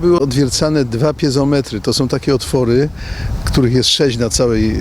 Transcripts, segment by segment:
Były odwiercane dwa piezometry. To są takie otwory, których jest sześć na całej, e,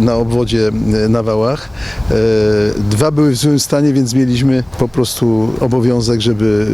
na obwodzie e, na wałach. E, Dwa były w złym stanie, więc mieliśmy po prostu obowiązek, żeby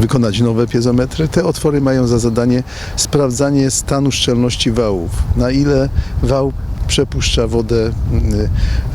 wykonać nowe piezometry. Te otwory mają za zadanie sprawdzanie stanu szczelności wałów. Na ile wał przepuszcza wodę mm,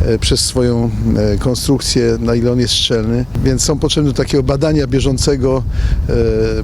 e, przez swoją e, konstrukcję, na ile on jest szczelny. Więc są potrzebne takiego badania bieżącego e,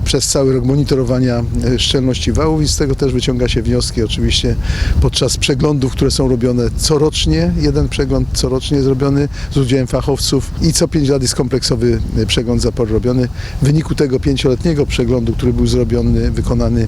przez cały rok monitorowania szczelności wałów i z tego też wyciąga się wnioski oczywiście podczas przeglądów, które są robione corocznie. Jeden przegląd corocznie jest robiony z udziałem fachowców i co 5 lat jest kompleksowy przegląd zapory robiony. W wyniku tego pięcioletniego przeglądu, który był zrobiony, wykonany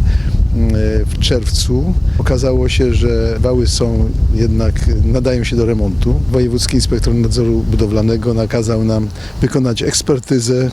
w czerwcu, okazało się, że wały są jednak nadają się do remontu. Wojewódzki Inspektor Nadzoru Budowlanego nakazał nam wykonać ekspertyzę.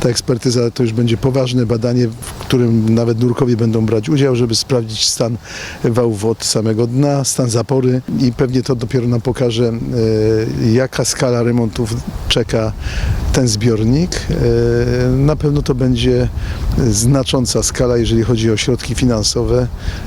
Ta ekspertyza to już będzie poważne badanie, w którym nawet nurkowie będą brać udział, żeby sprawdzić stan wałów od samego dna, stan zapory i pewnie to dopiero nam pokaże, e, jaka skala remontów czeka ten zbiornik. E, Na pewno to będzie znacząca skala, jeżeli chodzi o środki finansowe,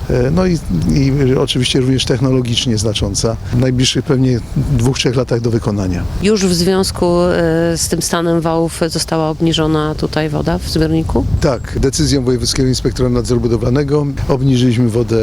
e, no i, i oczywiście również technologicznie znacząca. W najbliższych pewnie dwóch, trzech latach do wykonania. Już w związku e, z tym stanem wałów została obniżona tutaj woda w zbiorniku? Tak, decyzją Wojewódzkiego Inspektora Nadzoru Budowlanego obniżyliśmy wodę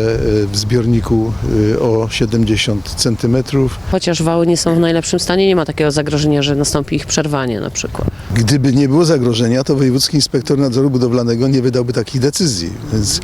w zbiorniku o 70 centymetrów. Chociaż wały nie są w najlepszym stanie, nie ma takiego zagrożenia, że nastąpi ich przerwanie na przykład. Gdyby nie było zagrożenia, to Wojewódzki Inspektor Nadzoru Budowlanego nie wydałby takich decyzji. Więc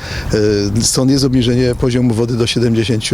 e, stąd jest obniżenie poziomu wody do 70,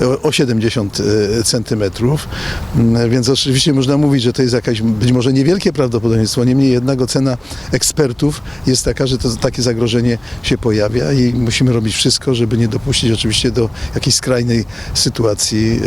o- o 70 e, centymetrów. Mm, Więc oczywiście można mówić, że to jest jakaś być może niewielkie prawdopodobieństwo, niemniej jednak ocena ekspertów jest taka, że to takie zagrożenie się pojawia i musimy robić wszystko, żeby nie dopuścić oczywiście do jakiejś skrajnej sytuacji,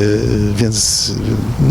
e, więc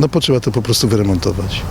no, potrzeba to po prostu wyremontować.